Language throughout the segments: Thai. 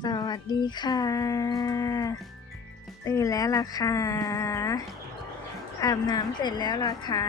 สวัสดีค่ะ ตื่นแล้วล่ะค่ะ อาบน้ำเสร็จแล้วล่ะค่ะ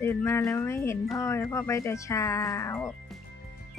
ตื่นมาแล้วไม่เห็นพ่อเลยพ่อไปแต่เช้า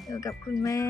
อยู่กับคุณแม่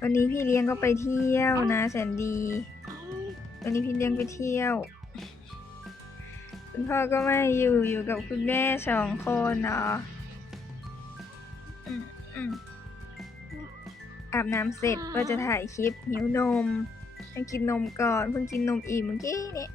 วันนี้พี่เลี้ยงก็ไปเที่ยวนะแสนดี วันนี้พี่เลี้ยงไปเที่ยว คุณพ่อก็ไม่อยู่อยู่กับคุณแม่สองคนเนาะอืมอืม อาบน้ำเสร็จก็จะถ่ายคลิปหิวนมให้กินนมก่อนเพิ่งกินนมอิ่มเมื่อกี้เนี่ย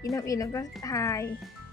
กินนมอิ่มแล้วก็ถ่าย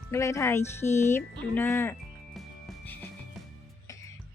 ก็เลยถ่ายคลิปดูหน้า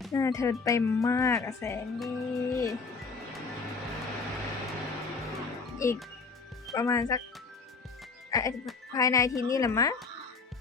หน้าเธอเต็มมากอะแสนดีอีกประมาณสักภายในทีนี้แหละมั้ง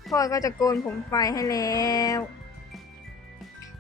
พ่อก็จะโกนผมไฟให้แล้ว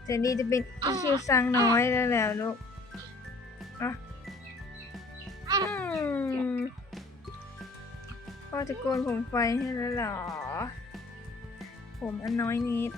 แสนดีจะเป็นอีคิวซังน้อยแล้วแล้วลูก อะอพ่อจะโกนผมไฟให้แล้วเหรอ ผมอันน้อยนิด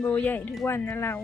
โบใหญ่ทุกวันนะเรา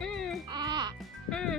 อืมอืม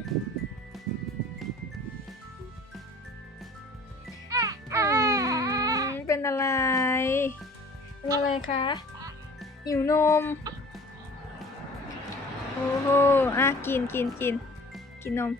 เป็นอะไร เป็นอะไรคะ หิวนม อ้โหอะกินกินกินกินนม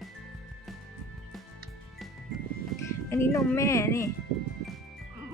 อันนี้นมแม่นี่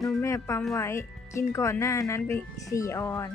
นมแม่ปั๊มไว้ กินก่อนหน้านั้นไปสี่ออน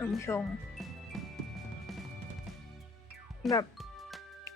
นมชง แบบ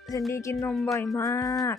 เซนดีกินนมบ่อยมาก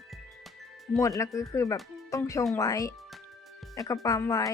หมดแล้วก็คือแบบต้องชงไว้ แล้วก็ปั๊มไว้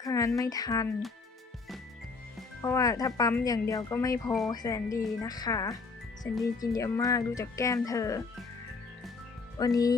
ข้งนั้นไม่ทัน ราะว่าถ้าปั๊มอย่างเดียวก็ไม่พอแสนดีนะคะแสนดีกินเยอะมากดูจากแก้มเธอ วันนี้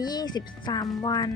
23 วัน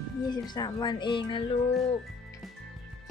23 วันเองนะลูก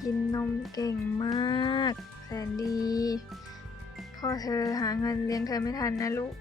กินนมเก่งมาก แสนดีพ่อเธอหาเงินเลี้ยงเธอไม่ทันนะลูก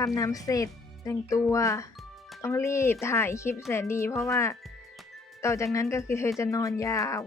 อาบน้ำเสร็จแต่งตัว ต้องรีบถ่ายคลิปแสนดี เพราะว่าต่อจากนั้นก็คือเธอจะนอนยาว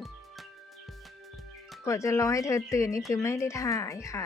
กว่าจะรอให้เธอตื่นนี่คือไม่ได้ถ่ายค่ะ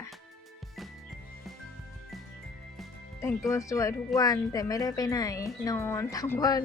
แต่งตัวสวยทุกวันแต่ไม่ได้ไปไหนนอนทั้งวัน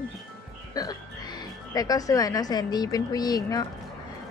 แต่ก็สวยเนาะแสนดีเป็นผู้หญิงเนาะ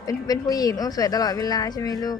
เป็นเป็นผู้หญิงต้องสวยตลอดเวลาใช่ไหมลูก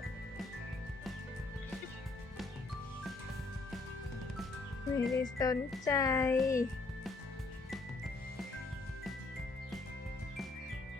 ไม่ได้สนใจ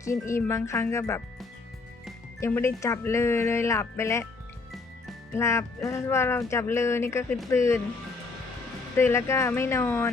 กินอิ่มบางครั้งก็แบบ ยังไม่ได้จับเลยเลยหลับไปแล้ว หลับแล้วถ้าว่าเราจับเลยนี่ก็คือตื่น ตื่นแล้วก็ไม่นอน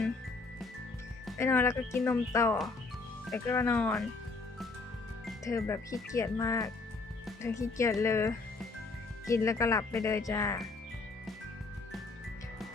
ไม่นอนแล้วก็กินนมต่อ แล้วก็นอน เธอแบบขี้เกียจมาก เธอขี้เกียจเลย กินแล้วก็หลับไปเลยจ้า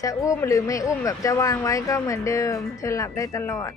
จะอุ้มหรือไม่อุ้มแบบจะวางไว้ก็เหมือนเดิม เธอหลับได้ตลอด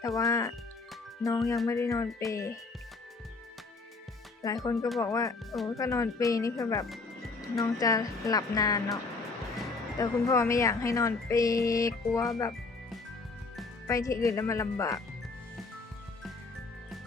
แต่ว่าน้องยังไม่ได้นอนเป หลายคนก็บอกว่า โอ้ก็นอนเปนี่คือแบบน้องจะหลับนานเนาะ แต่คุณพ่อไม่อยากให้นอนเปกลัวแบบ ไปที่อื่นแล้วมันลำบาก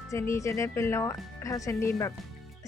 เซนดีจะได้เป็นล้อถ้าเซนดีแบบ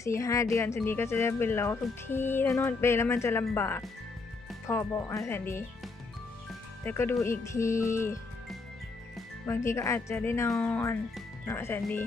สี่ห้าเดือนเซนดีก็จะได้เป็นล้อทุกที่ถ้านอนเปแล้วมันจะลำบากพอบอกนะแซนดี แต่ก็ดูอีกที บางทีก็อาจจะได้นอนเนาะแสนดี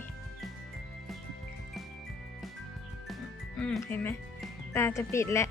อืมเห็นไหมตาจะปิดแล้ว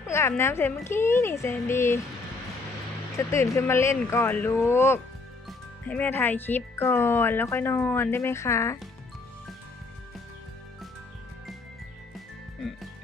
เพิ่งอาบน้ำเสร็จเมื่อกี้นี่แสนดี จะตื่นขึ้นมาเล่นก่อนลูก ให้แม่ถ่ายคลิปก่อนแล้วค่อยนอนได้ไหมคะ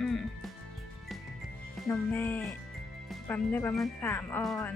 อืมนมแม่ ปั๊มได้ประมาณสามออน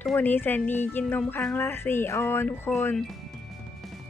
ทุกวันนี้แซนดีกินนมครั้งละสี่ออนทุกคน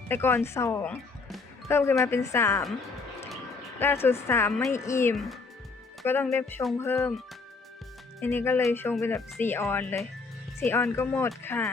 แต่ก่อนสองเพิ่มขึ้นมาเป็นสามล่าสุดสามไม่อิ่ม ก็ต้องได้ชงเพิ่ม อันนี้ก็เลยชงเป็นแบบสี่ออนเลยสี่ออนก็หมดค่ะ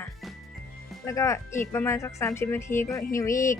แล้วก็อีกประมาณสักสามสิบนาทีก็หิวอีก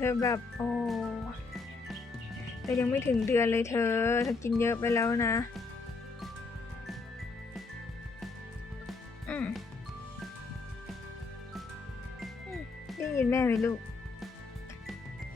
เธอแบบโอ้เธอยังไม่ถึงเดือนเลยเธอเธอกินเยอะไปแล้วนะ อืมได้ยินแม่ไหมลูก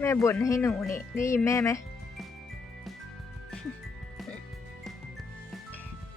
แม่บ่นให้หนูนี่ ได้ยินแม่ไหม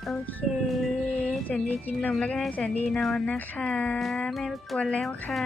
โอเคแสนดีกินนมแล้วก็ให้แสนดีนอนนะคะ แม่ไม่กวนแล้วค่ะ